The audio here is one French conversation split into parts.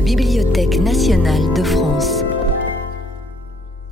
Bibliothèque nationale de France.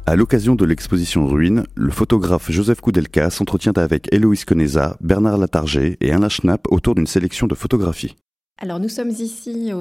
À l'occasion de l'exposition Ruines, le photographe Joseph Koudelka s'entretient avec Héloïse Coneza, Bernard Latarger et Alain Schnapp autour d'une sélection de photographies. Alors nous sommes ici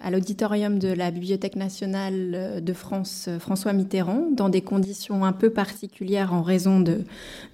à l'auditorium de la Bibliothèque nationale de France euh, François Mitterrand, dans des conditions un peu particulières en raison de,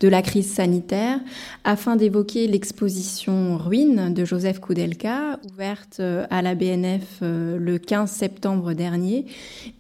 de la crise sanitaire, afin d'évoquer l'exposition Ruines de Joseph Koudelka, ouverte euh, à la BNF euh, le 15 septembre dernier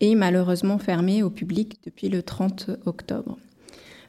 et malheureusement fermée au public depuis le 30 octobre.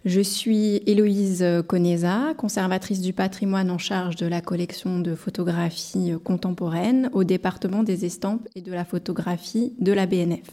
Je suis Héloïse Coneza, conservatrice du patrimoine en charge de la collection de photographie contemporaine au département des estampes et de la photographie de la BNF.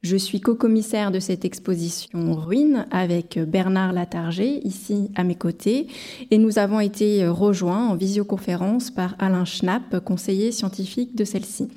Je suis co-commissaire de cette exposition Ruines avec Bernard Latarger, ici à mes côtés, et nous avons été rejoints en visioconférence par Alain Schnapp, conseiller scientifique de celle-ci.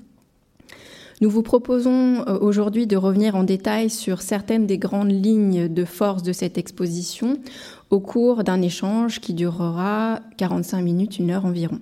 Nous vous proposons euh, aujourd'hui de revenir en détail sur certaines des grandes lignes de force de cette exposition au cours d'un échange qui durera 45 minutes, une heure environ.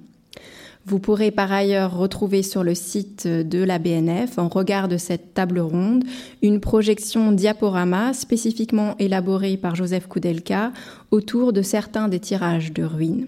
Vous pourrez par ailleurs retrouver sur le site de la BNF, en regard de cette table ronde, une projection diaporama spécifiquement élaborée par Joseph Koudelka autour de certains des tirages de ruines.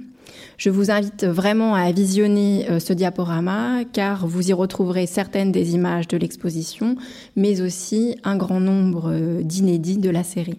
Je vous invite vraiment à visionner euh, ce diaporama car vous y retrouverez certaines des images de l'exposition, mais aussi un grand nombre euh, d'inédits de la série.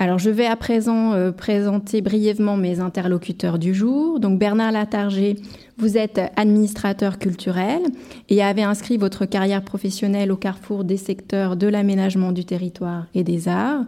Alors je vais à présent euh, présenter brièvement mes interlocuteurs du jour. Donc Bernard Latarger, vous êtes administrateur culturel et avez inscrit votre carrière professionnelle au carrefour des secteurs de l'aménagement du territoire et des arts.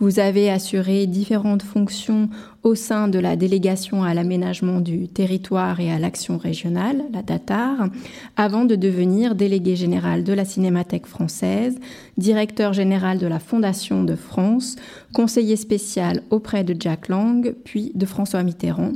Vous avez assuré différentes fonctions au sein de la délégation à l'aménagement du territoire et à l'action régionale, la DATAR, avant de devenir délégué général de la Cinémathèque française, directeur général de la Fondation de France, conseiller spécial auprès de Jack Lang, puis de François Mitterrand,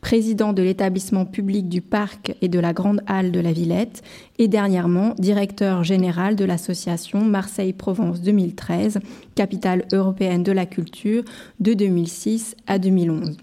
président de l'établissement public du parc et de la Grande Halle de la Villette, et dernièrement directeur général de l'association Marseille-Provence 2013, capitale européenne de la culture, de 2006 à 2011.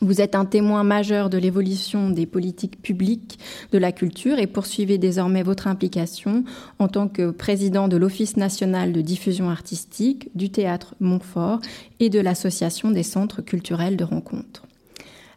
Vous êtes un témoin majeur de l'évolution des politiques publiques de la culture et poursuivez désormais votre implication en tant que président de l'Office national de diffusion artistique, du théâtre Montfort et de l'Association des centres culturels de rencontre.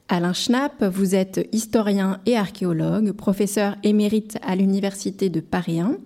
Alain Schnapp, vous êtes historien et archéologue, professeur émérite à l'Université de Paris 1.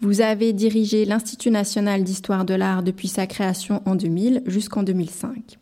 Vous avez dirigé l'Institut national d'histoire de l'art depuis sa création en 2000 jusqu'en 2005.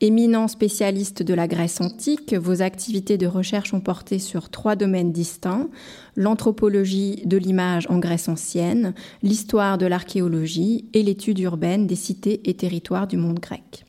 Éminent spécialiste de la Grèce antique, vos activités de recherche ont porté sur trois domaines distincts, l'anthropologie de l'image en Grèce ancienne, l'histoire de l'archéologie et l'étude urbaine des cités et territoires du monde grec.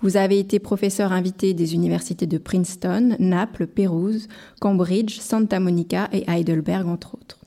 Vous avez été professeur invité des universités de Princeton, Naples, Pérouse, Cambridge, Santa Monica et Heidelberg, entre autres.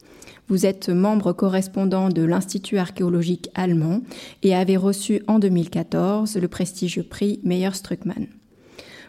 Vous êtes membre correspondant de l'Institut archéologique allemand et avez reçu en 2014 le prestigieux prix Meyer Struckmann.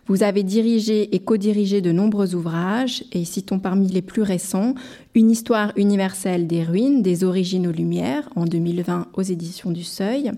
Vous avez dirigé et co-dirigé de nombreux ouvrages, et citons parmi les plus récents Une histoire universelle des ruines, des origines aux Lumières, en 2020 aux éditions du Seuil,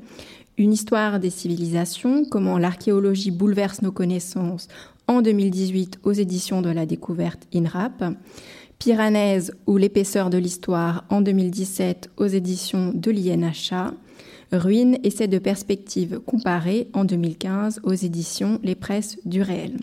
une histoire des civilisations, comment l'archéologie bouleverse nos connaissances en 2018 aux éditions de la découverte INRAP. Piranèse ou l'épaisseur de l'histoire en 2017 aux éditions de l'INHA. Ruines, essai de perspective comparée en 2015 aux éditions Les Presses du réel.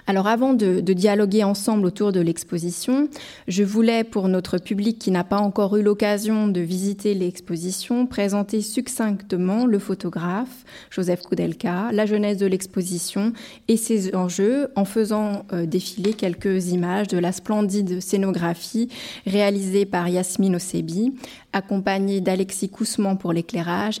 Alors avant de, dialoguer ensemble autour de l'exposition, je voulais pour notre public qui n'a pas encore eu l'occasion de visiter l'exposition présenter succinctement le photographe Joseph Koudelka, la jeunesse de l'exposition et ses enjeux en faisant euh, défiler quelques images de la splendide scénographie réalisée par Yasmine Osebi accompagnée d'Alexis Coussement pour l'éclairage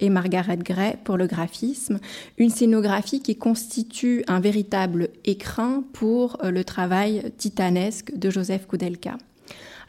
et Margaret Gray pour le graphisme, une scénographie qui constitue un véritable écrin pour euh, le travail titanesque de Joseph Koudelka.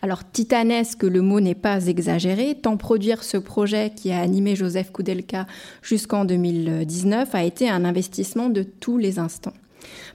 Alors titanesque, le mot n'est pas exagéré, tant produire ce projet qui a animé Joseph Koudelka jusqu'en 2019 a été un investissement de tous les instants.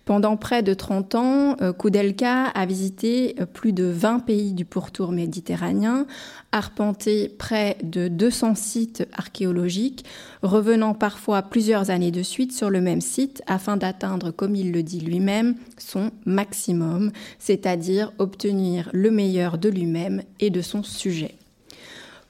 Pendant près de 30 ans, euh, Koudelka a visité euh, plus de 20 pays du pourtour méditerranéen, arpenté près de 200 sites archéologiques, revenant parfois plusieurs années de suite sur le même site afin d'atteindre, comme il le dit lui-même, son maximum, c'est-à-dire obtenir le meilleur de lui-même et de son sujet.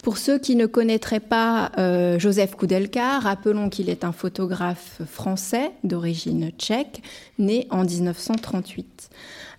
Pour ceux qui ne connaîtraient pas euh, Joseph Koudelka, rappelons qu'il est un photographe français d'origine tchèque, né en 1938.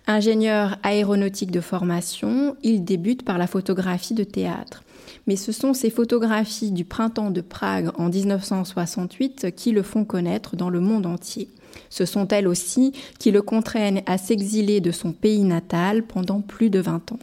Ingénieur aéronautique de formation, il débute par la photographie de théâtre. Mais ce sont ces photographies du printemps de Prague en 1968 qui le font connaître dans le monde entier. Ce sont elles aussi qui le contraignent à s'exiler de son pays natal pendant plus de 20 ans.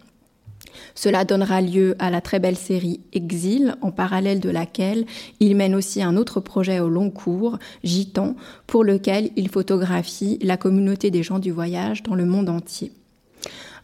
Cela donnera lieu à la très belle série Exil, en parallèle de laquelle il mène aussi un autre projet au long cours, Gitan, pour lequel il photographie la communauté des gens du voyage dans le monde entier.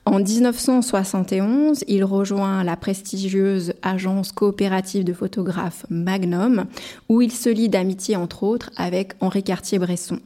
En 1971, il rejoint la prestigieuse agence coopérative de photographes Magnum, où il se lie d'amitié entre autres avec Henri Cartier-Bresson.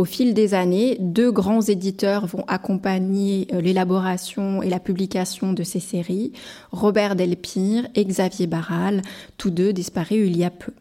Au fil des années, deux grands éditeurs vont accompagner euh, l'élaboration et la publication de ces séries, Robert Delpire et Xavier Barral, tous deux disparus il y a peu.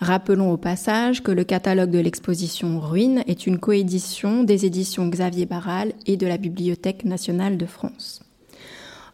Rappelons au passage que le catalogue de l'exposition Ruines est une coédition des éditions Xavier Barral et de la Bibliothèque nationale de France.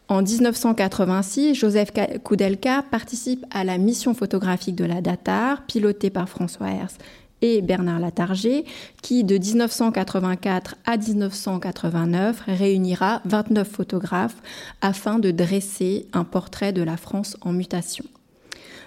En 1986, Joseph Koudelka participe à la mission photographique de la Datar, pilotée par François Hers et Bernard Latarger, qui de 1984 à 1989 réunira 29 photographes afin de dresser un portrait de la France en mutation.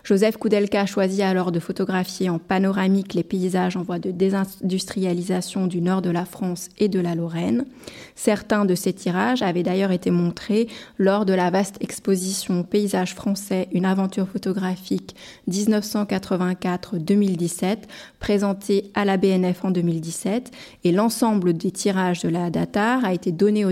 Joseph Koudelka choisit alors de photographier en panoramique les paysages en voie de désindustrialisation du nord de la France et de la Lorraine. Certains de ces tirages avaient d'ailleurs été montrés lors de la vaste exposition Paysages français, une aventure photographique 1984-2017, présentée à la BNF en 2017, et l'ensemble des tirages de la Datar a été donné au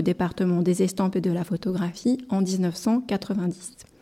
département des estampes et de la photographie en 1990.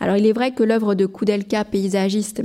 Alors il est vrai que l'œuvre de Koudelka, paysagiste,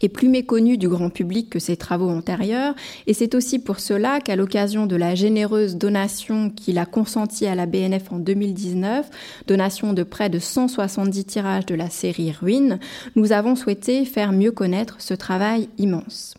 est plus méconnue du grand public que ses travaux antérieurs, et c'est aussi pour cela qu'à l'occasion de la généreuse donation qu'il a consentie à la BNF en 2019, donation de près de 170 tirages de la série Ruines, nous avons souhaité faire mieux connaître ce travail immense.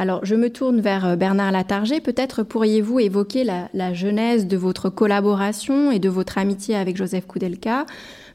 Alors, je me tourne vers euh, Bernard Latarger. Peut-être pourriez-vous évoquer la, la, genèse de votre collaboration et de votre amitié avec Joseph Koudelka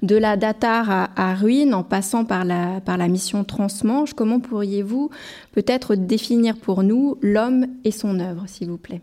de la Datar à, à Ruine en passant par la, par la mission Transmanche. Comment pourriez-vous peut-être définir pour nous l'homme et son œuvre, s'il vous plaît?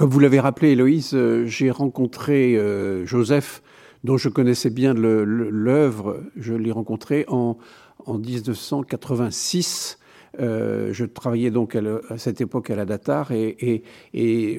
Comme vous l'avez rappelé, Héloïse, euh, j'ai rencontré euh, Joseph, dont je connaissais bien l'œuvre. Je l'ai rencontré en, en 1986. Euh, je travaillais donc à, cette époque à la Datar et, et,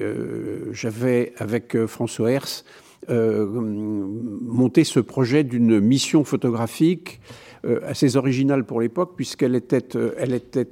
j'avais avec François Hers euh, monter ce projet d'une mission photographique euh, assez originale pour l'époque, puisqu'elle était, euh, elle était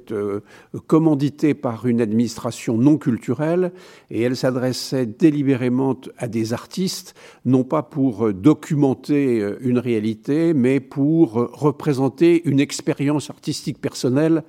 commanditée par une administration non culturelle et elle s'adressait délibérément à des artistes, non pas pour documenter une réalité, mais pour représenter une expérience artistique personnelle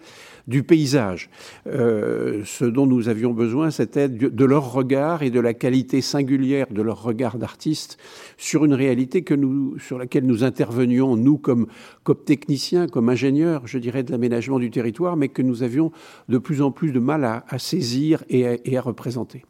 du paysage. Euh, ce dont nous avions besoin, c'était de leur regard et de la qualité singulière de leur regard d'artiste sur une réalité que nous, sur laquelle nous intervenions, nous, comme, comme techniciens, comme ingénieurs, je dirais, de l'aménagement du territoire, mais que nous avions de plus en plus de mal à, saisir et à représenter.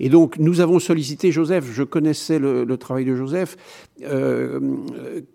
Et donc, nous avons sollicité Joseph. Je connaissais le, travail de Joseph, euh,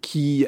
qui,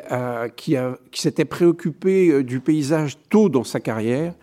s'était préoccupé euh, du paysage tôt dans sa carrière,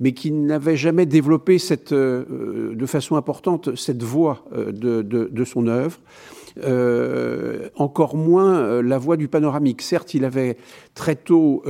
mais qui n'avait jamais développé euh, de façon importante cette voie de, son œuvre. Encore moins la voie du panoramique. Certes, il avait très tôt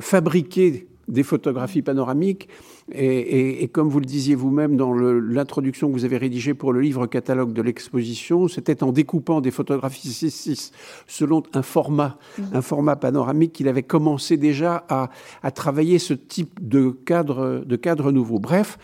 fabriqué des photographies panoramiques, et, et, et, comme vous le disiez vous-même dans l'introduction que vous avez rédigée pour le livre catalogue de l'exposition, c'était en découpant des photographies 6-6 selon un format, mmh. un format panoramique qu'il avait commencé déjà à, à, travailler ce type de cadre, de cadre nouveau. Bref,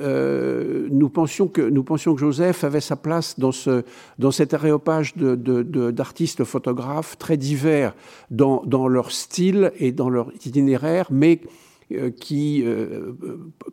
euh, nous, pensions que, nous pensions que Joseph avait sa place dans, ce, dans cet aréopage d'artistes de, photographes très divers dans, dans leur style et dans leur itinéraire, mais qui euh,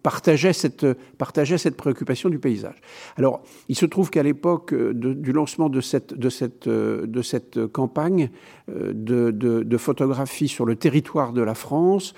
partageait cette, partageait cette préoccupation du paysage. Alors, il se trouve qu'à l'époque du lancement de cette, de cette, de cette campagne de, de, de, photographie sur le territoire de la France,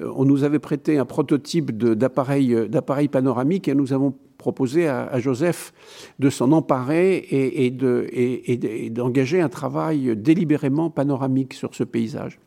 on nous avait prêté un prototype d'appareil panoramique et nous avons proposé à, Joseph de s'en emparer et, et d'engager un travail délibérément panoramique sur ce paysage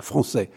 français.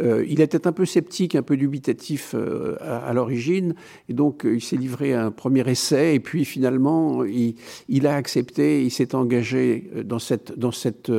Euh, il était un peu sceptique, un peu dubitatif euh, à, l'origine, et donc euh, il s'est livré à un premier essai, et puis finalement il, a accepté, il s'est engagé dans cette, dans, cette,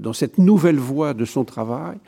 dans cette nouvelle voie de son travail.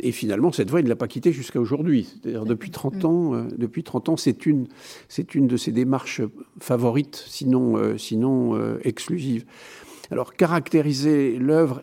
Et finalement, cette voie, il ne l'a pas quittée jusqu'à aujourd'hui. C'est-à-dire depuis 30 ans, depuis 30 ans, c'est une, c'est une de ses démarches favorites, sinon, sinon exclusives. Alors, caractériser l'œuvre,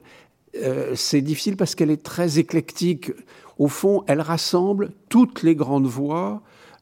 euh, c'est difficile parce qu'elle est très éclectique. Au fond, elle rassemble toutes les grandes voix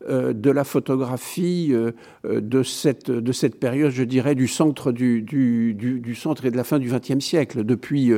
de la photographie euh, de, cette, de cette période, je dirais, du centre, du, du, centre et de la fin du XXe siècle, depuis,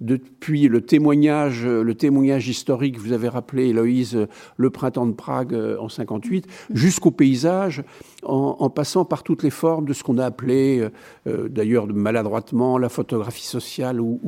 depuis le, témoignage, le témoignage historique, vous avez rappelé, Héloïse, le printemps de Prague en 58, jusqu'au paysage, en, passant par toutes les formes de ce qu'on a appelé, d'ailleurs maladroitement, la photographie sociale ou,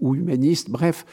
ou humaniste, bref,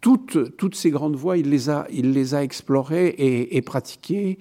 toutes, toutes, ces grandes voies, il les a, il les a explorées et, et pratiquées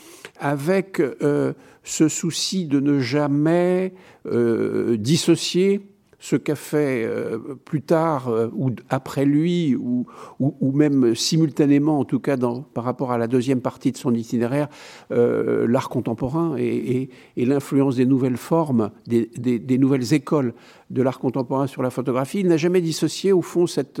avec euh, ce souci de ne jamais euh, dissocier ce qu'a fait euh, plus tard ou après lui, ou, ou, même simultanément, en tout cas par rapport à la deuxième partie de son itinéraire, l'art contemporain et, l'influence des nouvelles formes, des, des, nouvelles écoles de l'art contemporain sur la photographie. Il n'a jamais dissocié, au fond, cette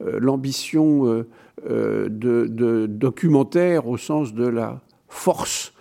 l'ambition de documentaire au sens de la force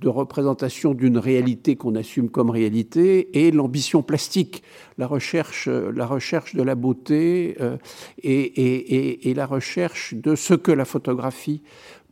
de représentation d'une réalité qu'on assume comme réalité et l'ambition plastique, la recherche, la recherche de la beauté euh, et, la recherche de ce que la photographie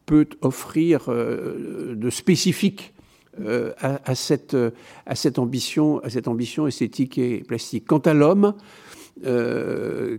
peut offrir euh, de spécifique euh, à, cette, à, cette ambition, à cette ambition esthétique et plastique. Quant à l'homme,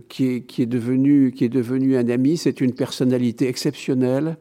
qui, est, qui, est devenu, qui est devenu un ami, c'est une personnalité exceptionnelle,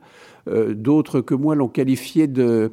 d'autres que moi l'ont qualifié de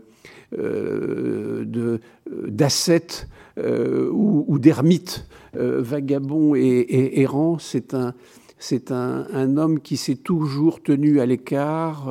euh, d'ascète euh, ou, d'ermite vagabond et, errant. C'est un, c'est un, homme qui s'est toujours tenu à l'écart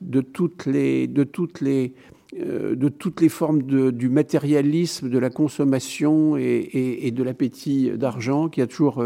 de toutes les, de toutes les, de toutes les formes de, du matérialisme, de la consommation et de l'appétit d'argent, qui a toujours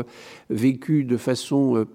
vécu de façon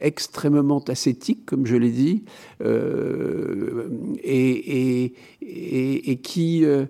extrêmement ascétique, comme je l'ai dit, euh, et, et, qui, euh,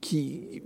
qui,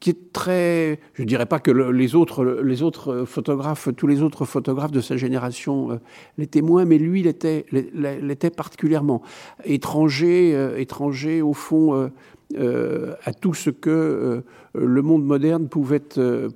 qui est très, je dirais pas que les autres, les autres photographes, tous les autres photographes de sa génération euh, l'étaient moins, mais lui l'était, l'était particulièrement. Étranger, étranger au fond euh, à tout ce que euh, le monde moderne pouvait, euh,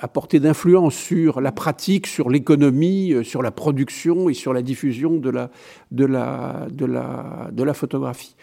apporter d'influence sur la pratique, sur l'économie, sur la production et sur la diffusion de la, photographie.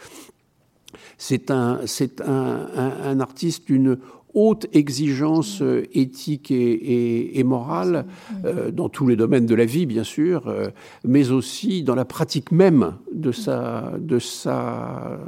C'est un, un, artiste d'une haute exigence euh, éthique et, morale euh, dans tous les domaines de la vie, bien sûr, euh, mais aussi dans la pratique même de sa, de sa,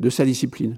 de sa discipline.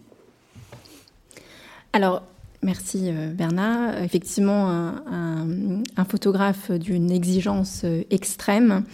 Alors, Merci euh, Bernard. Effectivement, un, photographe d'une exigence euh, extrême.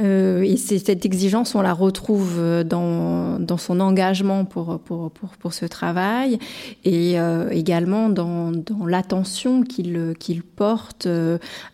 Euh, et cette exigence, on la retrouve dans, dans son engagement pour, pour, pour, ce travail et également dans, dans l'attention qu'il qu'il porte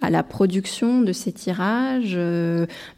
à la production de ses tirages,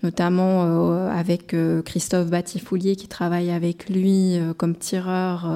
notamment avec Christophe Batifoulier qui travaille avec lui comme tireur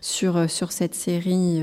sur, sur cette série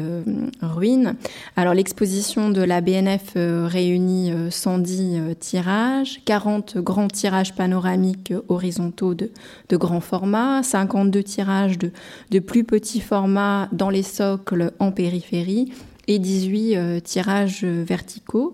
alors l'exposition de la BNF euh, réunit 110 euh, euh, tirages, 40 grands tirages panoramiques horizontaux de, de grand format, 52 tirages de, de plus petits formats dans les socles en périphérie et 18 tirages verticaux.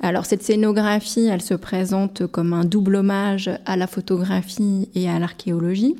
Alors cette scénographie, elle se présente comme un double hommage à la photographie et à l'archéologie.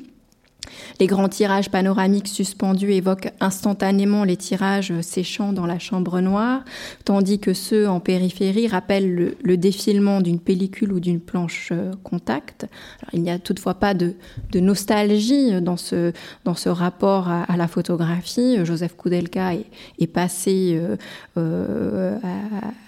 Les grands tirages panoramiques suspendus évoquent instantanément les tirages séchant dans la chambre noire, tandis que ceux en périphérie rappellent le, défilement d'une pellicule ou d'une planche euh, contact. il n'y a toutefois pas de, nostalgie dans ce, dans ce rapport à, la photographie. Joseph Koudelka est, passé euh, euh,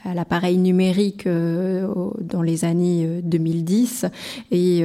à, l'appareil numérique dans les années 2010 et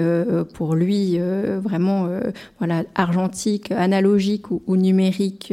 pour lui, vraiment, voilà, argentique, analogique ou, numérique,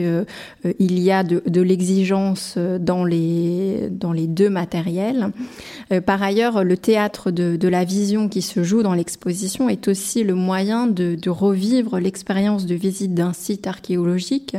il y a de, l'exigence dans les, dans les deux matériels. par ailleurs, le théâtre de, la vision qui se joue dans l'exposition est aussi le moyen de revivre l'expérience de visite d'un site archéologique.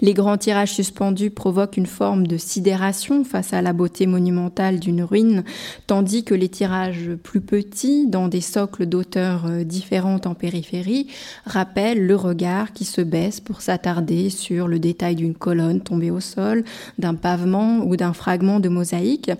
Les grands tirages suspendus provoquent une forme de sidération face à la beauté monumentale d'une ruine, tandis que les tirages plus petits, dans des socles d'auteurs euh, différentes en périphérie, rappellent le regard qui se baisse pour s'attarder sur le détail d'une colonne tombée au sol, d'un pavement ou d'un fragment de mosaïque.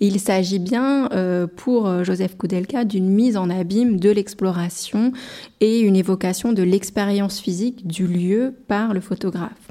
Il s'agit bien euh, pour euh, Joseph Koudelka d'une mise en abîme de l'exploration et une évocation de l'expérience physique du lieu par le photographe.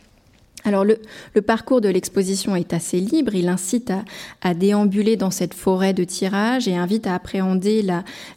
Alors le, parcours de l'exposition est assez libre, il incite à, déambuler dans cette forêt de tirage et invite à appréhender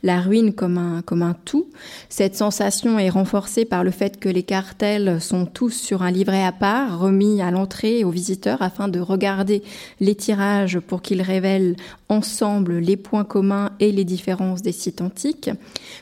la, ruine comme un, tout. Cette sensation est renforcée par le fait que les cartels sont tous sur un livret à part, remis à l'entrée aux visiteurs afin de regarder les tirages pour qu'ils révèlent ensemble les points communs et les différences des sites antiques.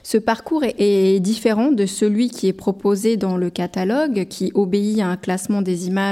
Ce parcours est différent de celui qui est proposé dans le catalogue qui obéit à un classement des images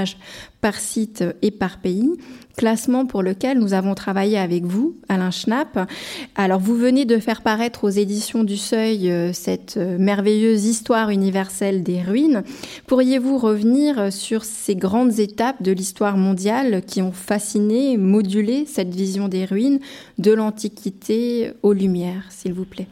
par site et par pays, classement pour lequel nous avons travaillé avec vous, Alain Schnapp. Alors, vous venez de faire paraître aux éditions du Seuil euh, cette euh, merveilleuse histoire universelle des ruines. Pourriez-vous revenir sur ces grandes étapes de l'histoire mondiale qui ont fasciné, modulé cette vision des ruines de l'Antiquité aux Lumières, s'il vous plaît?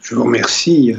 Je vous remercie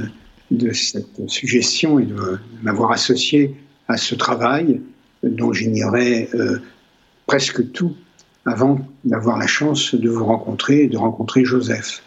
de cette suggestion et de m'avoir associé à ce travail dont j'ignorais euh, presque tout avant d'avoir la chance de vous rencontrer et de rencontrer Joseph.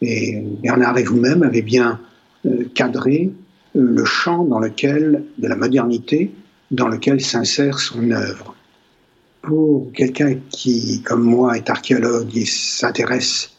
Et Bernard et vous-même avez bien euh, cadré euh, le champ dans lequel, de la modernité, dans lequel s'insère son œuvre. Pour quelqu'un qui, comme moi, est archéologue et s'intéresse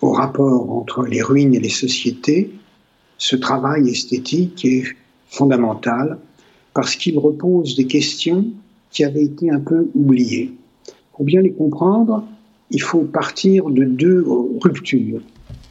au rapport entre les ruines et les sociétés, ce travail esthétique est fondamental parce qu'il repose des questions qui avaient été un peu oubliées. Pour bien les comprendre, il faut partir de deux ruptures.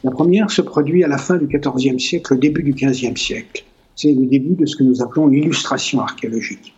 La première se produit à la fin du XIVe siècle, au début du XVe siècle. C'est le début de ce que nous appelons l'illustration archéologique.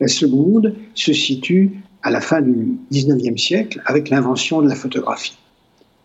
La seconde se situe à la fin du XIXe siècle avec l'invention de la photographie.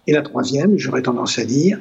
Et la troisième, j'aurais tendance à dire,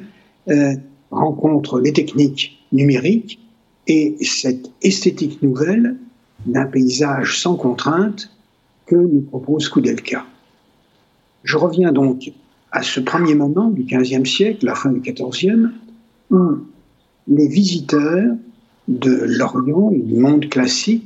euh, rencontre les techniques numériques et cette esthétique nouvelle d'un paysage sans contrainte que nous propose Koudelka. Je reviens donc à ce premier moment du XVe siècle, la fin du XIVe, où les visiteurs de l'Orient et du monde classique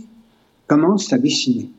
commencent à dessiner.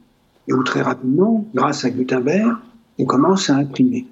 Et où très rapidement, grâce à Gutenberg, on commence à imprimer.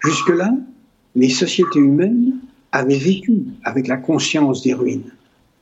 Jusque-là, les sociétés humaines avait vécu avec la conscience des ruines.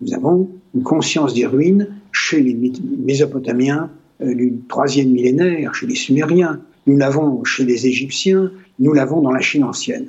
Nous avons une conscience des ruines chez les Mésopotamiens euh, du troisième millénaire, chez les Sumériens, nous l'avons chez les Égyptiens, nous l'avons dans la Chine ancienne.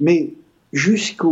Mais jusqu'à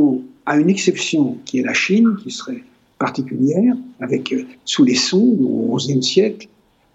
une exception qui est la Chine, qui serait particulière, avec euh, sous les Song au XIe siècle,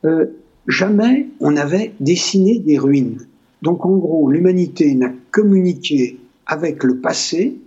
euh, jamais on n'avait dessiné des ruines. Donc en gros, l'humanité n'a communiqué avec le passé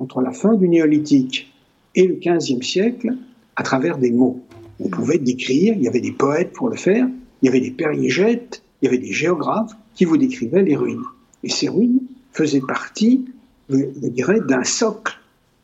entre la fin du néolithique et le XVe siècle à travers des mots. On pouvait décrire, il y avait des poètes pour le faire, il y avait des périégètes, il y avait des géographes qui vous décrivaient les ruines. Et ces ruines faisaient partie, je dirais, d'un socle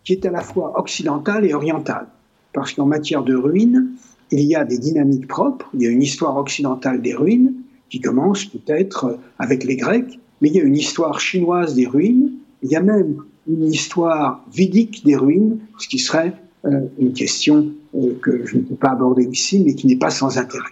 qui est à la fois occidental et oriental. Parce qu'en matière de ruines, il y a des dynamiques propres, il y a une histoire occidentale des ruines qui commence peut-être avec les Grecs, mais il y a une histoire chinoise des ruines, il y a même une histoire védique des ruines, ce qui serait euh, une question euh, que je ne peux pas aborder ici, mais qui n'est pas sans intérêt.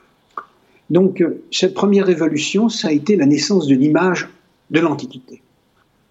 Donc, euh, cette première révolution, ça a été la naissance de l'image de l'Antiquité.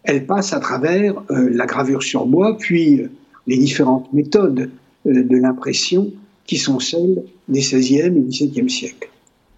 Elle passe à travers la gravure sur bois, puis les différentes méthodes de l'impression qui sont celles des XVIe et XVIIe siècles.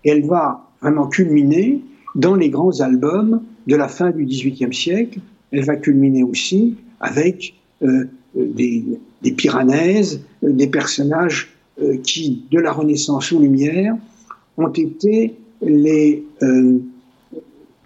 Et elle va vraiment culminer dans les grands albums de la fin du XVIIIe siècle. Elle va culminer aussi avec euh, des, des euh, des personnages euh, qui, de la Renaissance aux Lumières, ont été les,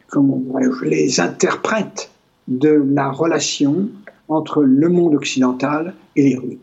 comment les interprètes de la relation entre le monde occidental et les ruines.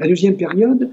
La deuxième période,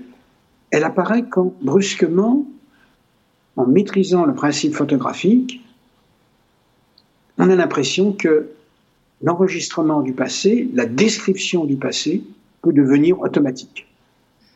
elle apparaît quand, brusquement, en maîtrisant le principe photographique, on a l'impression que l'enregistrement du passé, la description du passé, peut devenir automatique.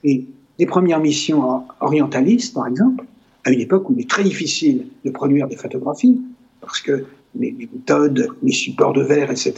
Et les premières missions orientalistes, par exemple, à une époque où il est très difficile de produire des photographies, parce que les, méthodes, les supports de verre, etc.,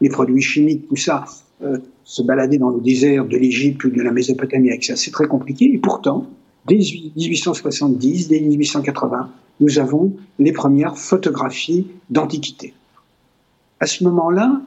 les produits chimiques, tout ça, euh, se balader dans le désert de l'Égypte ou de la Mésopotamie avec ça, c'est très compliqué. Et pourtant, dès 1870, dès 1880, nous avons les premières photographies d'Antiquité. À ce moment-là,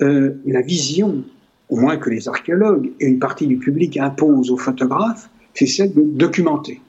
euh, la vision, au moins que les archéologues et une partie du public imposent aux photographes, c'est celle de documenter.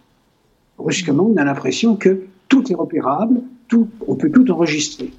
Brusquement, on a l'impression que tout est repérable, tout, on peut tout enregistrer.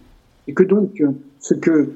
Et que donc, euh, ce que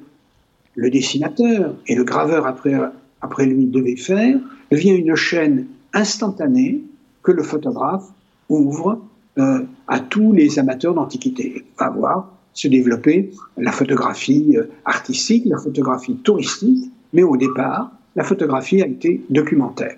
le dessinateur et le graveur après, lui devaient faire devient une chaîne instantanée que le photographe ouvre euh, à tous les amateurs d'antiquité. Va voir se développer la photographie euh, artistique, la photographie touristique, mais au départ, la photographie a été documentaire.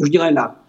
Je dirais la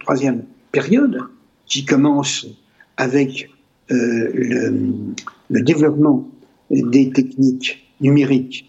troisième période, qui commence avec euh, le, développement des techniques numériques,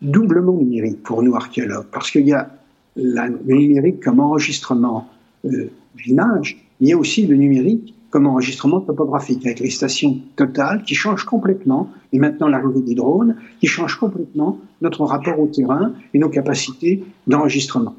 doublement numériques pour nous archéologues, parce qu'il y a le numérique comme enregistrement euh, d'image, il y a aussi le numérique comme enregistrement topographique, avec les stations totales qui changent complètement, et maintenant l'arrivée des drones, qui changent complètement notre rapport au terrain et nos capacités d'enregistrement.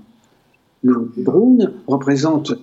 Le drone représente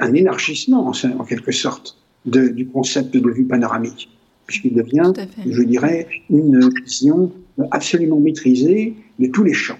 un élargissement, en, quelque sorte, de, du concept de vue panoramique, puisqu'il devient, je dirais, une vision absolument maîtrisée de tous les champs.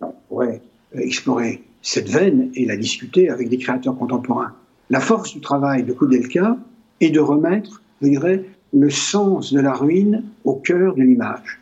on pourrait explorer cette veine et la discuter avec des créateurs contemporains. La force du travail de Koudelka est de remettre, je dirais, le sens de la ruine au cœur de l'image.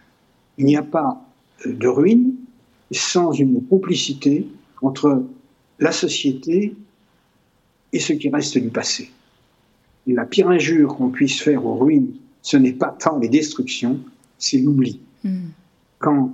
Il n'y a pas euh, de ruine sans une complicité entre la société et ce qui reste du passé. la pire injure qu'on puisse faire aux ruines, ce n'est pas tant les destructions, c'est l'oubli. Hmm. Quand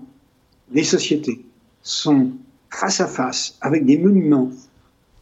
les sociétés sont face à face avec des monuments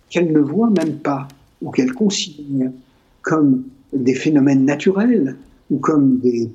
qu'elles ne voient même pas ou qu'elles considèrent comme des phénomènes naturels ou comme des,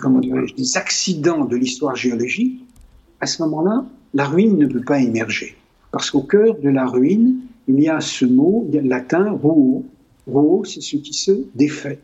comment des accidents de l'histoire géologique, à ce moment-là, la ruine ne peut pas émerger. Parce qu'au cœur de la ruine, il y a ce mot latin ruo. Ruo, c'est ce qui se défait.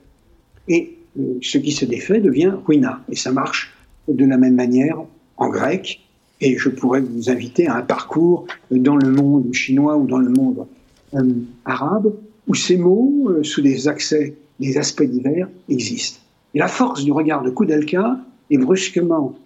Et euh, ce qui se défait devient ruina. Et ça marche de la même manière en grec. Et je pourrais vous inviter à un parcours dans le monde chinois ou dans le monde euh, arabe où ces mots, euh, sous des accès, des aspects divers, existent. Et la force du regard de Koudelka est brusquement,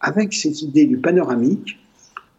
avec cette idée du panoramique,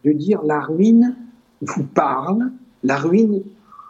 de dire la ruine vous parle, la ruine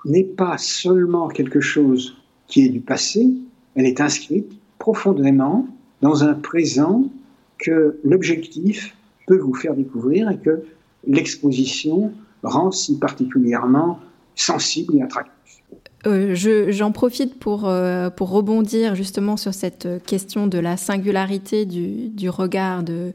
n'est pas seulement quelque chose qui est du passé, elle est inscrite profondément dans un présent que l'objectif peut vous faire découvrir et que l'exposition rend si particulièrement sensible et attractif. Euh, j'en profite pour, euh, pour rebondir justement sur cette question de la singularité du, du regard de,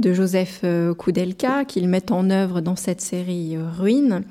de Joseph euh, Koudelka qu'il met en œuvre dans cette série Ruines.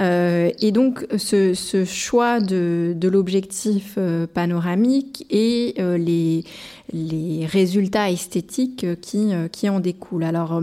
et donc ce, ce choix de, de l'objectif panoramique et les, les résultats esthétiques qui, qui en découlent. Alors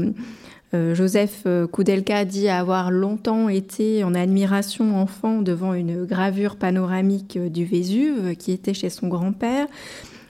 Joseph euh, Koudelka dit avoir longtemps été en admiration enfant devant une gravure panoramique euh, du Vésuve qui était chez son grand-père.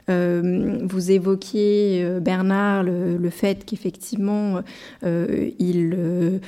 vous évoquiez, Bernard, le, fait qu'effectivement, il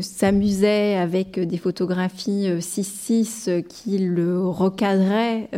s'amusait avec des photographies 6-6 qu'il recadrait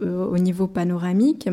au niveau panoramique.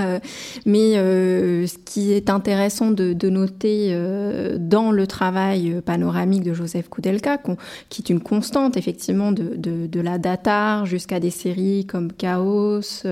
Euh, mais euh, ce qui est intéressant de, de noter euh, dans le travail panoramique de Joseph Koudelka, qui est une constante effectivement de, de, de la datar jusqu'à des séries comme Chaos,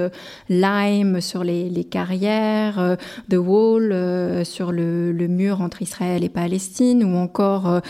Lime sur les, les carrières, The Wall sur le, le, mur entre Israël et Palestine, ou encore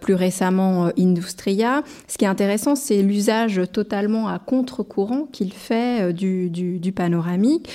plus récemment Industria. Ce qui est intéressant, c'est l'usage totalement à contre-courant qu'il fait du, du, du panoramique.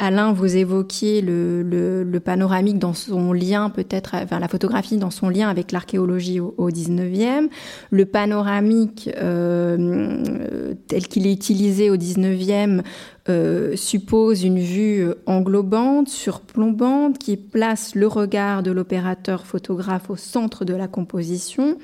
Alain, vous évoquiez le, panoramique dans son lien peut-être, enfin la photographie dans son lien avec l'archéologie au, au, 19e. Le panoramique euh, tel qu'il est utilisé au 19e euh, suppose une vue englobante, surplombante, qui place le regard de l'opérateur photographe au centre de la composition.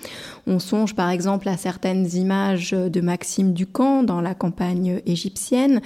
On songe par exemple à certaines images de Maxime Ducamp dans la campagne égyptienne.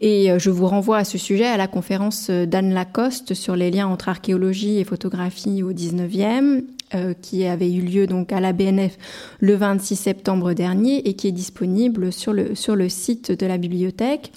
Et euh, je vous renvoie à ce sujet à la conférence d'Anne Lacoste sur les liens entre archéologie et photographie au 19e. Euh, qui avait eu lieu donc à la BNF le 26 septembre dernier et qui est disponible sur le, sur le site de la bibliothèque.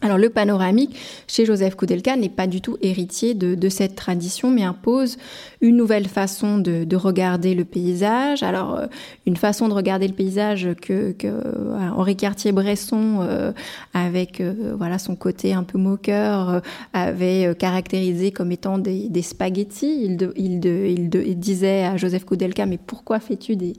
Alors le panoramique chez Joseph Koudelka n'est pas du tout héritier de, cette tradition, mais impose une nouvelle façon de, regarder le paysage. Alors euh, une façon de regarder le paysage que, euh, Henri Cartier-Bresson, euh, avec voilà son côté un peu moqueur, avait caractérisé comme étant des, spaghettis. Il, disait à Joseph Koudelka mais pourquoi fais-tu des,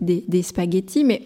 des spaghettis? Mais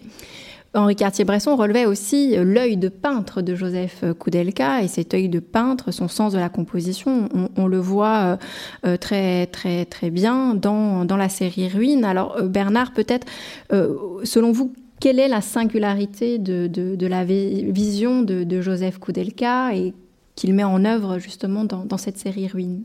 Henri Cartier-Bresson relevait aussi l'œil de peintre de Joseph Koudelka et cet œil de peintre, son sens de la composition, on, le voit euh, euh, très très très bien dans, la série Ruine. Alors euh, Bernard, peut-être, selon vous, quelle est la singularité de, la vision de, de, Joseph Koudelka et qu'il met en œuvre justement dans, dans cette série Ruine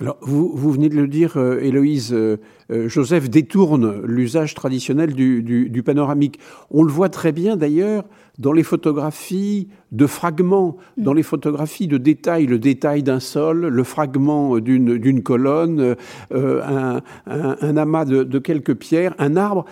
alors, vous, vous, venez de le dire, euh, Héloïse, euh, euh, Joseph détourne l'usage traditionnel du, du, panoramique. On le voit très bien d'ailleurs dans les photographies de fragments, mm. dans les photographies de détails, le détail d'un sol, le fragment d'une colonne, un, un, amas de, de, quelques pierres, un arbre.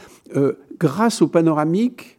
grâce au panoramique,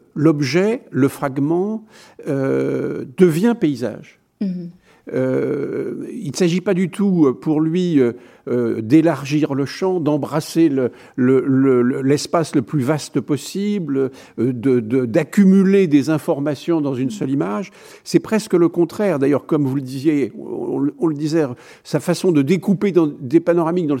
l'objet, le fragment, devient paysage. Mm-hmm. Euh, il ne s'agit pas du tout euh, pour lui euh, d'élargir le champ, d'embrasser l'espace le, plus vaste possible, d'accumuler des informations dans une seule image. C'est presque le contraire. D'ailleurs, comme vous le disiez, on, le disait, sa façon de découper dans, des panoramiques dans le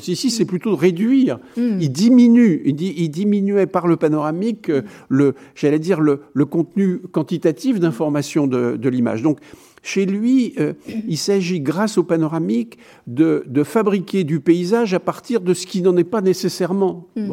Sissi, c'est plutôt de réduire. Hmm. Il diminue, il, il, diminuait par le panoramique le, j'allais dire, le, contenu quantitatif d'information de, de l'image. Donc, chez lui, euh, il s'agit, grâce au panoramique, de, fabriquer du paysage à partir de ce qui n'en est pas nécessairement. Hmm.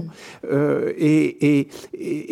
Euh, et,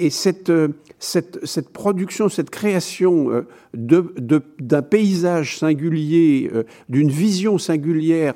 cette, cette, production, cette création euh, d'un paysage singulier, d'une vision singulière,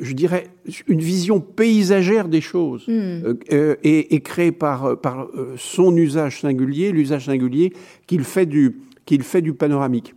je dirais une vision paysagère des choses, hmm. est, créée par, par son usage singulier, l'usage singulier qu'il fait, du, qu'il fait du panoramique.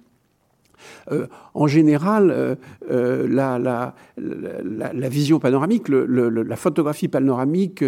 Euh, en général, euh, euh, la, la, la, vision panoramique, la photographie panoramique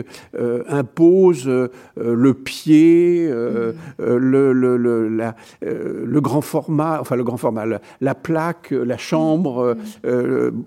impose le pied, le, le, grand format, enfin le grand format, la, plaque, la chambre,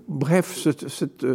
bref,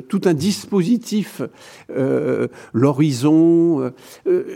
tout un dispositif, l'horizon.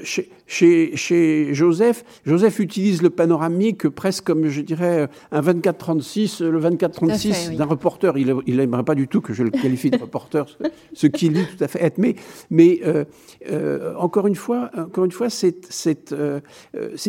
Chez, chez, chez, Joseph, Joseph utilise le panoramique presque comme, je dirais, un 24-36 le 24-36 d'un reporter. Il n'aimerait pas du tout que je le qualifie de reporter, ce qu'il dit tout à fait être. Mais, mais euh, euh, encore une fois, encore une fois, c'est euh,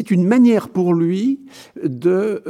une manière pour lui de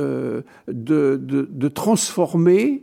de, de, de, transformer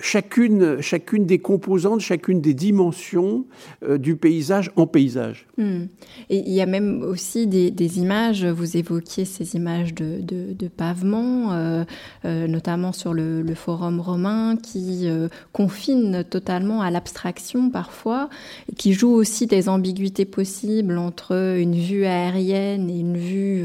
chacune chacune des composantes, chacune des dimensions du paysage en paysage. Hmm. Et il y a même aussi des, images. Vous évoquiez ces images de, de, de pavement, notamment sur le, forum romain, qui euh, confine totalement à l'abstraction parfois, qui joue aussi des ambiguïtés possibles entre une vue aérienne et une vue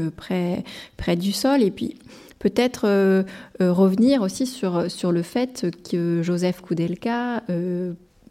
euh, près, du sol. Et puis peut-être euh, revenir aussi sur, sur le fait que Joseph Koudelka,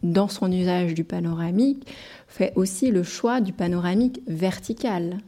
dans son usage du panoramique, fait aussi le choix du panoramique vertical.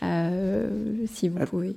si vous pouvez.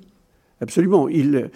Absolument. Il,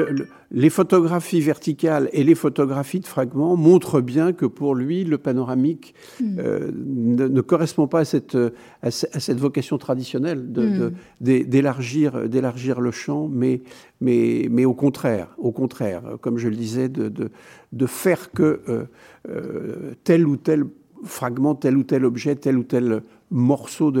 les photographies verticales et les photographies de fragments montrent bien que pour lui, le panoramique mm. euh, ne, correspond pas à cette, à, cette vocation traditionnelle mm. d'élargir d'élargir le champ, mais, mais, mais au contraire, au contraire, comme je le disais, de, de, de faire que euh, euh, tel ou tel fragment, tel ou tel objet, tel ou tel morceau de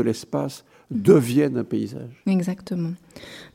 l'espace devienne un paysage. Exactement.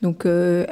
Donc euh,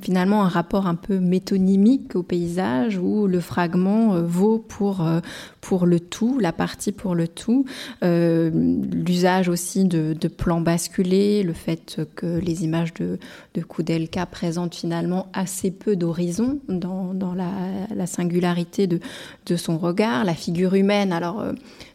finalement un rapport un peu métonymique au paysage où le fragment euh, vaut pour, euh, pour le tout, la partie pour le tout. L'usage aussi de, plans basculés, le fait que les images de, de Koudelka présentent finalement assez peu d'horizon dans, la, singularité de, de son regard, la figure humaine. Alors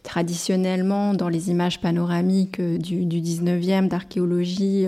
traditionnellement dans les images panoramiques du, du 19e d'archéologie,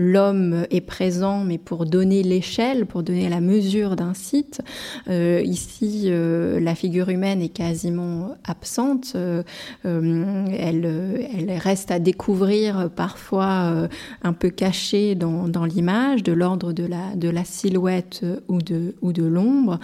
l'homme est présent, mais pour donner l'échelle, pour donner la mesure d'un site. Euh, ici, euh, la figure humaine est quasiment absente. Euh, elle, reste à découvrir parfois un peu cachée dans, l'image, de l'ordre de la, silhouette ou de, l'ombre.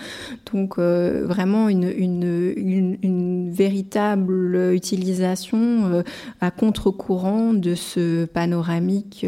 Donc vraiment une, véritable utilisation à contre-courant de ce panoramique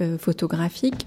euh, photographique.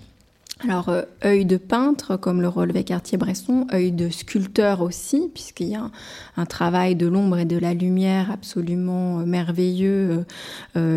Alors, euh, œil de peintre, comme le relevait Cartier-Bresson, œil de sculpteur aussi, puisqu'il y a un, travail de l'ombre et de la lumière absolument euh, merveilleux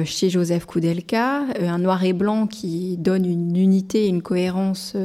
chez Joseph Koudelka, un noir et blanc qui donne une unité, une cohérence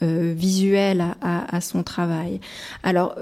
visuelle à, à, son travail. Alors,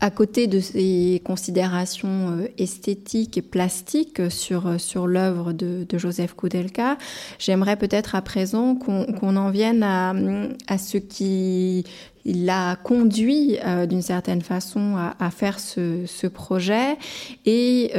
à côté de ces considérations euh, esthétiques et plastiques sur, euh, sur l'œuvre de, Joseph Koudelka, j'aimerais peut-être à présent qu'on en vienne à, à ce qui l'a conduit euh, d'une certaine façon à, faire ce, ce, projet et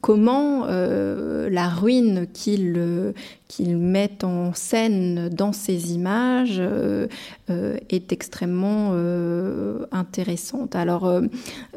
comment la ruine qu'il qu'il met en scène dans ses images euh, euh, est extrêmement euh, intéressante. Alors,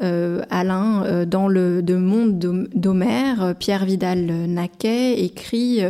Alain, dans le de Monde d'Homère, Pierre Vidal-Naquet écrit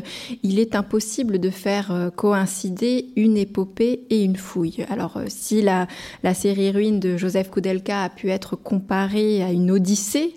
Il est impossible de faire coïncider une épopée et une fouille. Alors, si la, la série Ruine de Joseph Koudelka a pu être comparée à une odyssée,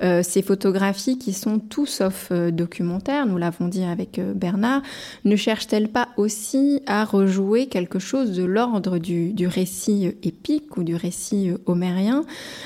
ces photographies qui sont tout sauf documentaires, nous l'avons dit avec Bernard, ne cherche-t-elle pas aussi à rejouer quelque chose de l'ordre du, récit épique ou du récit homérien?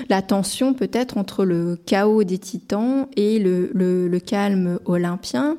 La tension peut-être entre le chaos des titans et le, calme olympien.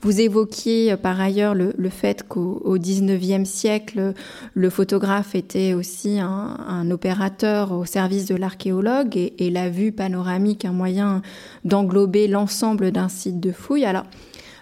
Vous évoquiez par ailleurs le, fait qu'au XIXe siècle, le photographe était aussi un, opérateur au service de l'archéologue et, et la vue panoramique un moyen d'englober l'ensemble d'un site de fouille. Alors,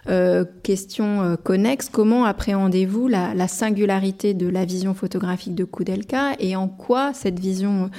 euh, question euh, connexe, comment appréhendez-vous la, singularité de la vision photographique de Koudelka et en quoi cette vision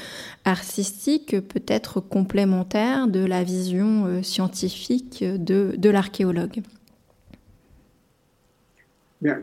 artistique peut être complémentaire de la vision euh, scientifique de, l'archéologue?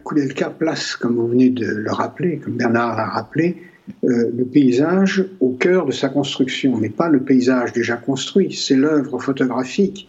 Koudelka place, comme vous venez de le rappeler, comme Bernard l'a rappelé, le paysage au cœur de sa construction, mais pas le paysage déjà construit, c'est l'œuvre photographique,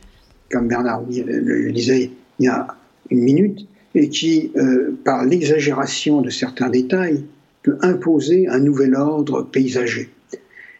comme Bernard le disait il y a une minute, et qui, euh, par l'exagération de certains détails, peut imposer un nouvel ordre paysager.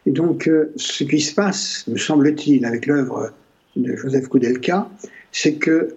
Et donc, euh, ce qui se passe, me semble-t-il, avec l'œuvre de Joseph Koudelka, c'est que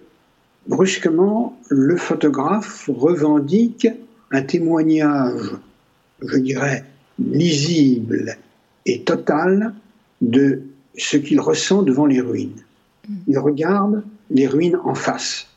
brusquement, le photographe revendique un témoignage, je dirais, lisible et total de ce qu'il ressent devant les ruines. Il regarde les ruines en face.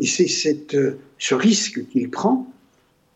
Et c'est euh, ce risque qu'il prend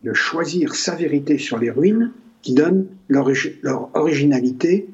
de choisir sa vérité sur les ruines qui donne leur, originalité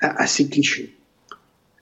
à, ces clichés.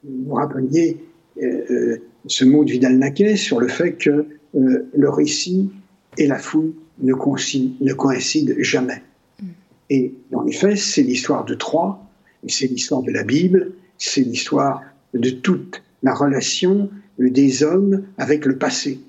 Vous rappeliez euh, euh, ce mot de Vidal-Naquet sur le fait que le récit et la fouille ne, ne coïncident jamais. Mm. Et dans les faits, c'est l'histoire de Troie, c'est l'histoire de la Bible, c'est l'histoire de toute la relation des hommes avec le passé.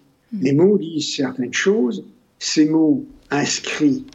Les mots disent certaines choses, ces mots inscrits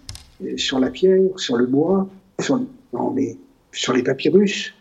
euh, sur la pierre, sur le bois, sur, les, papyrus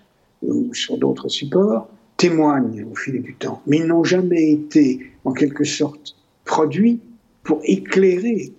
ou sur d'autres supports, témoignent au fil du temps, mais ils n'ont jamais été en quelque sorte produits pour éclairer.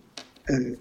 Euh,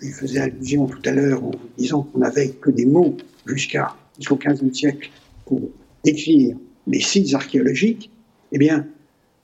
il faisait allusion tout à l'heure en disant qu'on n'avait que des mots jusqu'à jusqu'au XVe siècle pour décrire les sites archéologiques. Eh bien,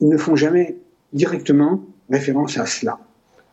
ils ne font jamais directement référence à cela.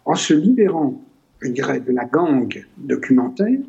En se libérant, je dirais, de la gangue documentaire,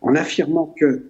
en affirmant que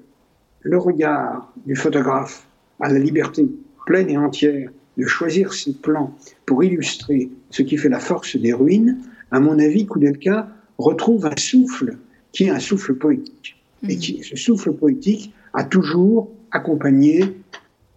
le regard du photographe a la liberté pleine et entière de choisir ses plans pour illustrer ce qui fait la force des ruines, à mon avis, Koudelka retrouve un souffle qui est un souffle poétique. Et qui, ce souffle poétique a toujours accompagné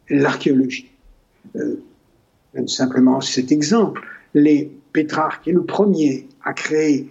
l'archéologie. Euh, simplement cet exemple. Les Pétrarque est le premier à créer,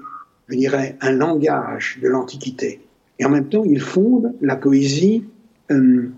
je dirais, un langage de l'Antiquité. Et en même temps, il fonde la poésie euh,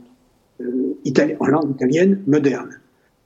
euh, en langue italienne moderne.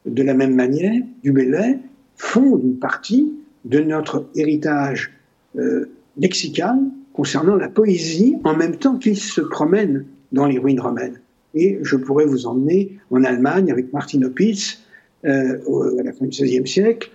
De la même manière, Du Bellay fonde une partie de notre héritage euh, lexical concernant la poésie en même temps qu'il se promène dans les ruines romaines. Et je pourrais vous emmener en Allemagne avec Martin Opitz à la fin du XVIe siècle,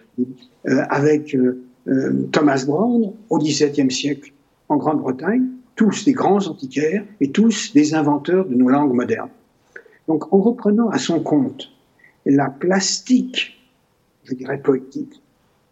avec euh, euh, Thomas Brown au XVIIe siècle en Grande-Bretagne, tous des grands antiquaires et tous des inventeurs de nos langues modernes. Donc en reprenant à son compte la plastique, je dirais poétique,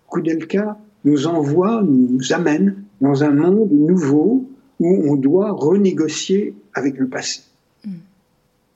Koudelka nous envoie, nous amène dans un monde nouveau où on doit renégocier avec le passé. Mm.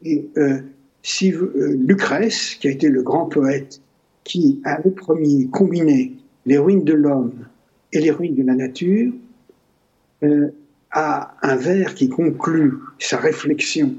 Et euh, si euh, Lucrèce, qui a été le grand poète qui a le premier combiné les ruines de l'homme et les ruines de la nature, euh, a un vers qui conclut sa réflexion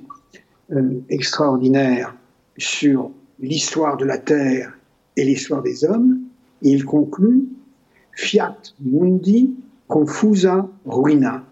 euh, extraordinaire sur l'histoire de la terre et l'histoire des hommes. Il conclut Fiat mundi confusa ruina.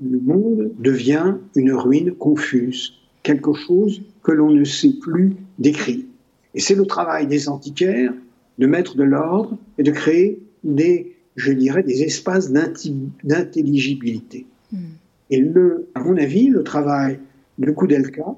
Le monde devient une ruine confuse, quelque chose que l'on ne sait plus décrire. Et c'est le travail des antiquaires de mettre de l'ordre et de créer des, je dirais, des espaces d'intelligibilité. Hmm. Et le, à mon avis, le travail de Koudelka,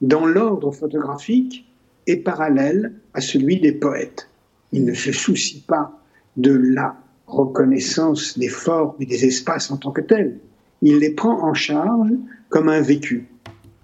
dans l'ordre photographique, est parallèle à celui des poètes. Il ne se soucie pas de la reconnaissance des formes et des espaces en tant que tels. Il les prend en charge comme un vécu,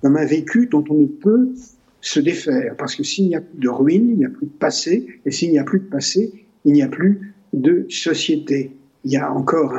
comme un vécu dont on ne peut se défaire, parce que s'il n'y a plus de ruines, il n'y a plus de passé, et s'il n'y a plus de passé, il n'y a plus de société. Il y a encore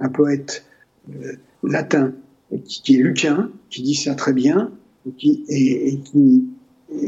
un, poète euh, latin qui, est Lucain, qui dit ça très bien, et qui,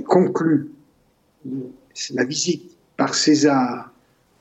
conclut la visite par César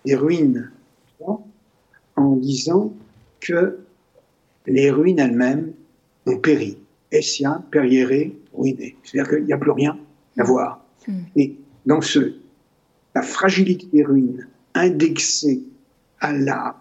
des ruines en disant que les ruines elles-mêmes ont péri. Essia, périéré, ruiné. C'est-à-dire qu'il n'y a plus rien Hmm. Et dans ce, la fragilité des ruines indexée à la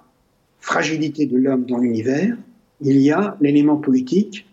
fragilité de l'homme dans l'univers, il y a l'élément politique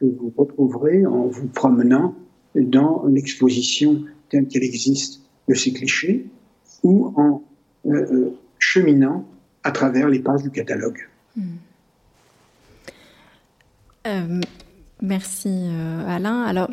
que vous retrouverez en vous promenant dans l'exposition telle qu'elle existe de ces clichés ou en euh, euh, cheminant à travers les pages du catalogue. Hmm. Euh, Merci euh, Alain. Alors,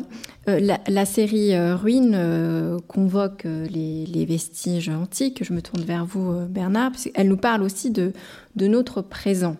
euh, la, série euh, Ruines convoque les, vestiges antiques. Je me tourne vers vous, Bernard, parce nous parle aussi de, notre présent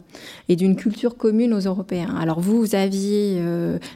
et d'une culture commune aux Européens. Alors, vous, aviez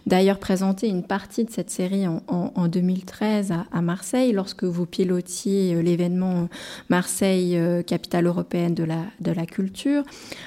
d'ailleurs présenté une partie de cette série en, 2013 à, Marseille, lorsque vous pilotiez l'événement Marseille, capitale européenne de la culture.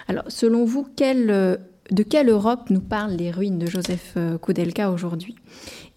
Alors, selon vous, quelle de quelle Europe nous parlent les ruines de Joseph euh, Koudelka aujourd'hui?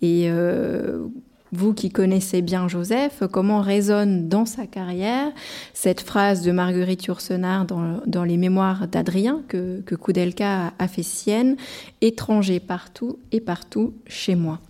Et euh, vous qui connaissez bien Joseph, comment résonne dans sa carrière cette phrase de Marguerite Yourcenar dans, les mémoires d'Adrien que, Koudelka a fait sienne Étranger partout et partout chez moi.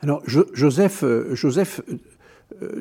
Alors Joseph, euh, Joseph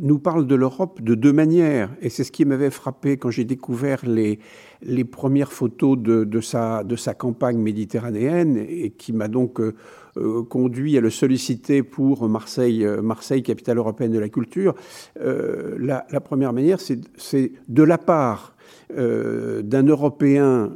nous parle de l'Europe de deux manières. Et c'est ce qui m'avait frappé quand j'ai découvert les, les premières photos de, de, sa, de sa campagne méditerranéenne et qui m'a donc euh, euh, conduit à le solliciter pour Marseille, Marseille capitale européenne de la culture. la, la, première manière, c'est de la part d'un Européen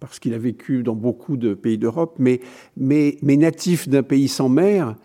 parce qu'il a vécu dans beaucoup de pays d'Europe, mais, mais, mais natif d'un pays sans mer,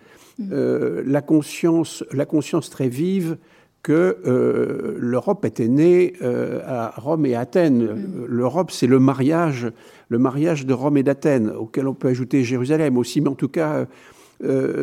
euh, la, conscience, la conscience très vive que euh, l'Europe était née euh, à Rome et à Athènes. Mm. L'Europe, c'est le mariage, le mariage de Rome et d'Athènes, auquel on peut ajouter Jérusalem aussi, mais en tout cas,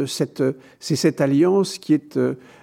c'est cette alliance qui est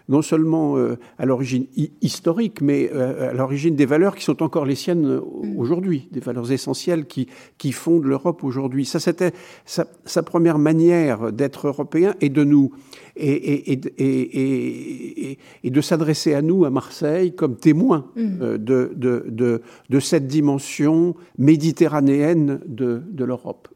non seulement à l'origine historique, mais à l'origine des valeurs qui sont encore les siennes mm. aujourd'hui, des valeurs essentielles qui, qui fondent l'Europe aujourd'hui. Ça, c'était sa, sa, première manière d'être européen et de nous et, et, et, et de s'adresser à nous à Marseille comme témoins mm. de, de, de, de, cette dimension méditerranéenne de, de l'Europe,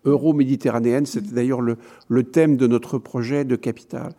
euro-méditerranéenne. C'était d'ailleurs le, le thème de notre projet de capitale.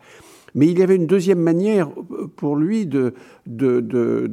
Mais il y avait une deuxième manière pour lui de, de, de,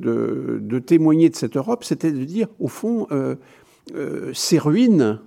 de témoigner de cette Europe, c'était de dire, au fond, euh, euh, ces ruines,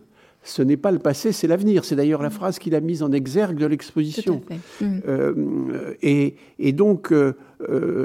ce n'est pas le passé, c'est l'avenir. C'est d'ailleurs la phrase qu'il a mise en exergue de l'exposition. Mm. Euh, et, et, donc, euh,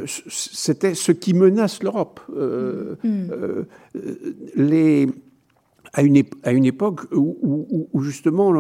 c'était ce qui menace l'Europe. Euh, mm. les à une, à une époque où, où, où justement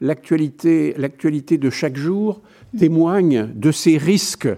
l'actualité de chaque jour témoigne de ces risques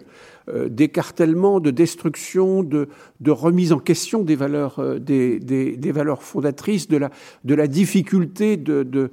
euh, d'écartèlement, de destruction, de, remise en question des valeurs, euh, des, valeurs fondatrices, de la, difficulté de,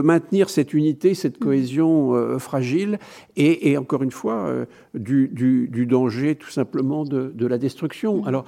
maintenir cette unité, cette cohésion euh, fragile, et, encore une fois, du, du, du, danger tout simplement de, la destruction. Alors,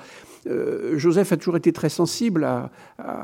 euh, Joseph a toujours été très sensible à,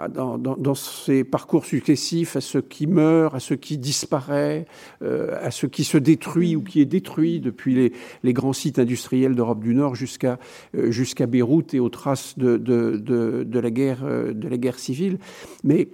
dans, ses parcours successifs à ce qui meurt, à ce qui disparaît, euh, à ce qui se détruit ou qui est détruit depuis les, grands sites industriels d'Europe du Nord jusqu'à euh, jusqu'à Beyrouth et aux traces de, de, la guerre, de la guerre civile. Mais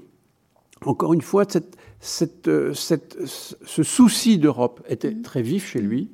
encore une fois, cette, cette, cette, ce souci d'Europe était mm. très vif chez lui.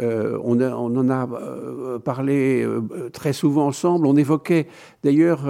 Euh, on, on, en a euh, parlé euh, très souvent ensemble. On évoquait d'ailleurs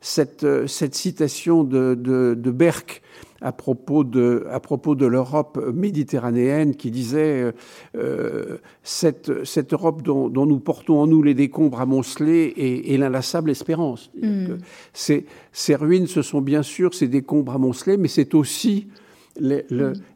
cette, cette, citation de, de, de Berck à propos de, à propos de l'Europe méditerranéenne qui disait euh, cette, cette Europe dont, dont, nous portons en nous les décombres amoncelés et, et l'inlassable espérance. Mm. Ces, ces, ruines, ce sont bien sûr ces décombres amoncelés, mais c'est aussi.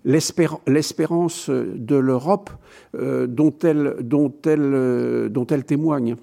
L'espérance de l'Europe euh, dont, elle, dont, elle, euh, dont elle témoigne.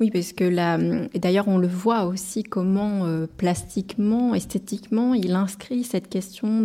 Oui, parce que là, d'ailleurs, on le voit aussi comment euh, plastiquement, esthétiquement, il inscrit cette question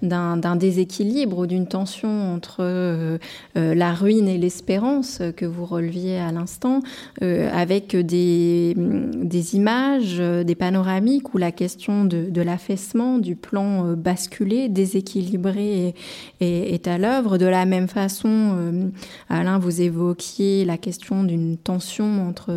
d'un déséquilibre ou d'une tension entre euh, euh, la ruine et l'espérance que vous releviez à l'instant, avec des, des, images, des panoramiques où la question de, de l'affaissement, du plan basculé, déséquilibré est à l'œuvre. De la même façon, Alain, vous évoquiez la question d'une tension entre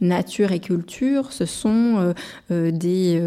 nature et culture. Ce sont des,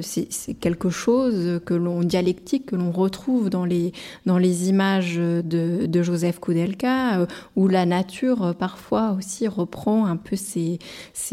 c'est quelque chose que l'on dialectique que l'on on retrouve dans les, dans les images de, de Joseph Koudelka, euh, où la nature euh, parfois aussi reprend un peu ses,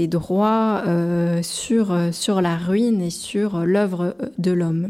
droits euh, sur, sur la ruine et sur l'œuvre de l'homme.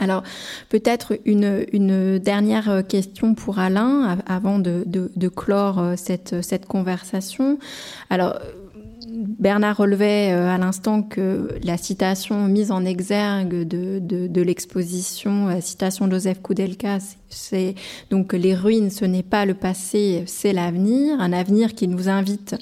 Alors peut-être une, dernière question pour Alain avant de, clore cette, cette conversation. Alors Bernard relevait euh, à l'instant que la citation mise en exergue de, l'exposition, la citation de Joseph Koudelka, c'est donc les ruines, ce n'est pas le passé, c'est l'avenir, un avenir qui nous invite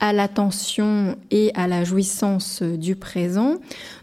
à l'attention et à la jouissance du présent.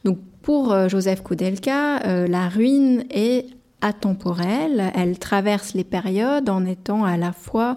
Donc pour euh, Joseph Koudelka, euh, la ruine est atemporelle, elle traverse les périodes en étant à la fois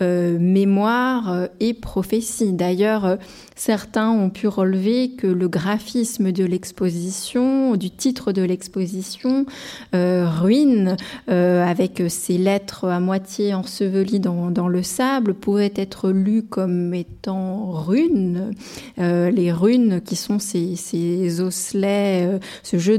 euh, mémoire euh, et prophétie. D'ailleurs, euh, certains ont pu relever que le graphisme de l'exposition, du titre de l'exposition, ruine, avec ses lettres à moitié ensevelies dans, le sable, pouvait être lu comme étant runes. les runes qui sont ces osselets, ce jeu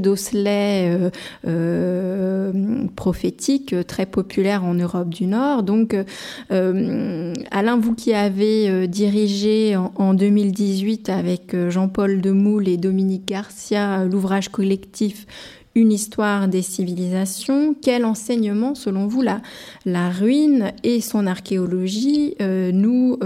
d'osselets prophétique très populaire en Europe du Nord. Donc, euh, Alain, vous qui avez euh, dirigé en, 2018 avec euh, Jean-Paul Demoule et Dominique Garcia l'ouvrage collectif une histoire des civilisations. Quel enseignement, selon vous, la ruine et son archéologie nous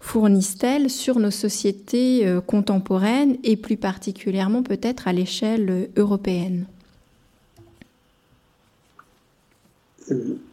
fournissent-elles sur nos sociétés contemporaines et plus particulièrement peut-être à l'échelle européenne?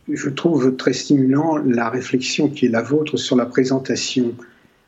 Je trouve très stimulant la réflexion qui est la vôtre sur la présentation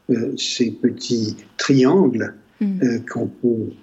euh, ces petits triangles mm. euh, qu'on peut,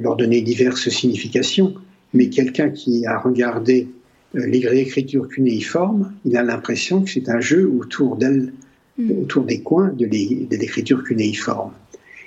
leur donner diverses significations, mais quelqu'un qui a regardé euh, l'écriture cunéiforme, il a l'impression que c'est un jeu autour d'elle, mm. autour des coins de l'écriture cunéiforme.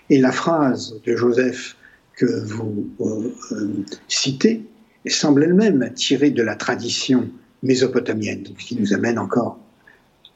Et la phrase de Joseph que vous euh, euh, citez semble elle-même tirée de la tradition mésopotamienne, ce qui nous amène encore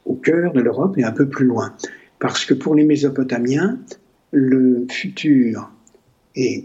au cœur de l'Europe et un peu plus loin. Parce que pour les Mésopotamiens, le futur est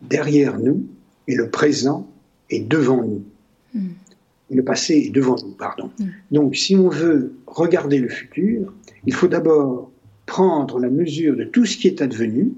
derrière nous et le présent est devant nous. Mm le passé est devant nous, pardon. Mm. Donc, si on veut regarder le futur, il faut d'abord prendre la mesure de tout ce qui est advenu,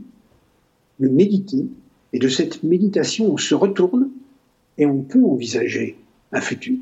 le méditer, et de cette méditation, on se retourne et on peut envisager un futur.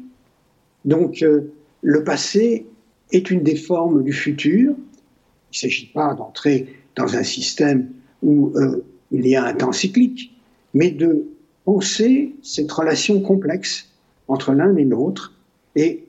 Donc, euh, le passé est une des formes du futur. Il ne s'agit pas d'entrer dans un système où euh, il y a un temps cyclique, mais de penser cette relation complexe entre l'un et l'autre. Et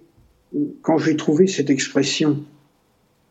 quand j'ai trouvé cette expression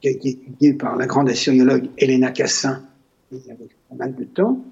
qui a été étudiée par la grande assyriologue Helena Cassin il y a pas mal de temps,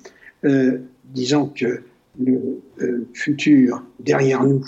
euh, disant que le euh, futur derrière nous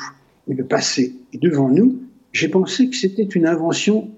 et le passé devant nous, j'ai pensé que c'était une invention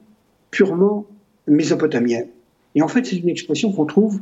purement mésopotamienne. Et en fait, c'est une expression qu'on trouve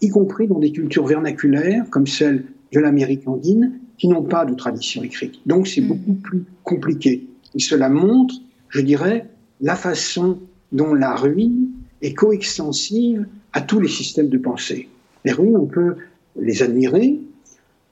y compris dans des cultures vernaculaires comme celle de l'Amérique andine, qui n'ont pas de tradition écrite. Donc c'est mm. beaucoup plus compliqué. Et cela montre, je dirais, la façon dont la ruine est coextensive à tous les systèmes de pensée. Les ruines, on peut les admirer,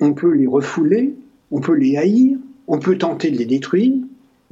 on peut les refouler, on peut les haïr, on peut tenter de les détruire,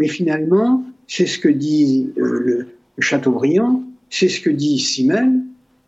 mais finalement, c'est ce que dit euh, le, Chateaubriand, c'est ce que dit Simmel,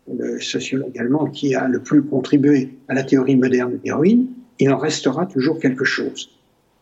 le sociologue allemand qui a le plus contribué à la théorie moderne des ruines, il en restera toujours quelque chose.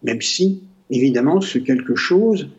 Même si, évidemment, ce quelque chose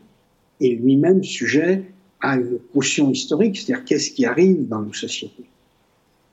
est lui-même sujet à une caution historique, c'est-à-dire qu'est-ce qui arrive dans nos sociétés.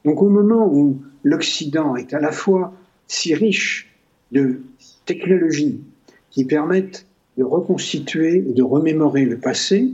Donc au moment où l'Occident est à la fois si riche de technologies qui permettent de reconstituer et de remémorer le passé,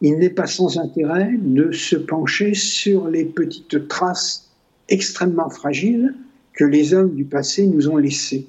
il n'est pas sans intérêt de se pencher sur les petites traces extrêmement fragiles que les hommes du passé nous ont laissés.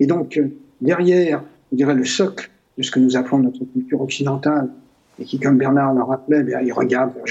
Et donc, derrière, je dirais, le socle de ce que nous appelons notre culture occidentale, et qui, comme Bernard le rappelait, ben, il regarde vers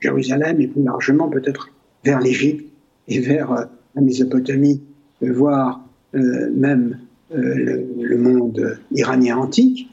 Jérusalem et plus largement peut-être vers l'Égypte et vers euh, la Mésopotamie, voire euh, même le, le, monde iranien antique,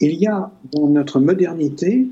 il y a dans notre modernité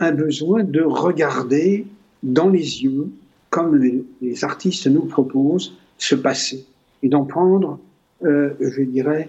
un besoin de regarder dans les yeux, comme les, les artistes nous proposent, se passer et d'en prendre, euh, je dirais,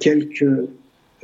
quelques, euh,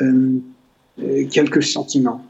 euh, quelques sentiments.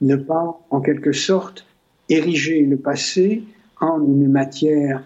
Ne pas, en quelque sorte, ériger le passé en une matière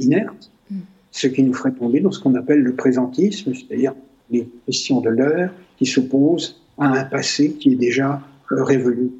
inerte, mm. ce qui nous ferait tomber dans ce qu'on appelle le présentisme, c'est-à-dire les questions de l'heure qui s'opposent à un passé qui est déjà révolu.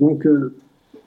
Donc,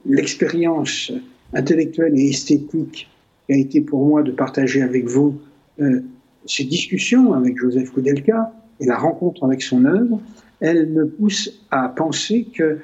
l'expérience intellectuelle et esthétique qui a été pour moi de partager avec vous euh, ces discussions avec Joseph Koudelka et la rencontre avec son œuvre, elle me pousse à penser que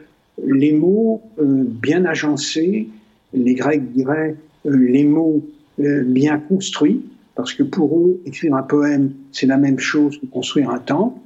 les mots euh, bien agencés, les Grecs diraient euh, les mots bien construits, parce que pour eux, écrire un poème, c'est la même chose que construire un temple.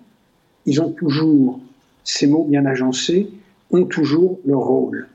Ils ont toujours, ces mots bien agencés, ont toujours leur rôle.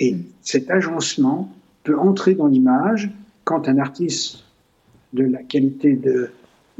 Et cet agencement peut entrer dans l'image quand un artiste de la qualité de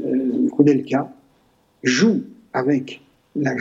euh, Koudelka joue avec la,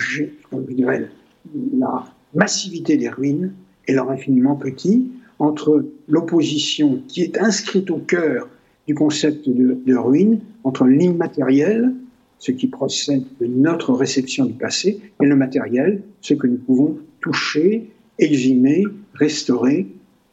la massivité des ruines et leur infiniment petit, entre l'opposition qui est inscrite au cœur du concept de, de ruine, entre l'immatériel, ce qui procède de notre réception du passé, et le matériel, ce que nous pouvons toucher, exhumer, restaurer,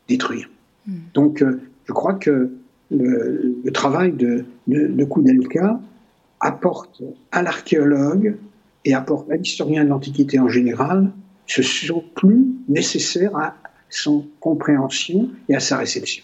détruire. Hmm. Donc, euh, je crois que le, travail de, de, Koudelka apporte à l'archéologue et apporte à l'historien de l'Antiquité en général ce surplus nécessaire à son compréhension et à sa réception.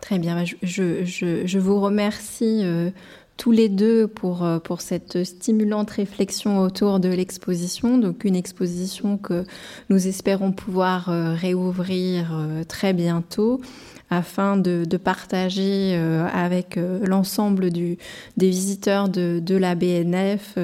Très bien, je, je, je vous remercie euh, tous les deux pour, euh, pour cette stimulante réflexion autour de l'exposition. Donc une exposition que nous espérons pouvoir euh, réouvrir euh, très bientôt afin de, de partager avec l'ensemble des visiteurs de, de la BNF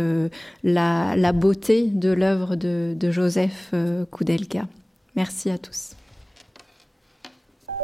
la, la, beauté de l'œuvre de, de, Joseph Koudelka. Merci à tous.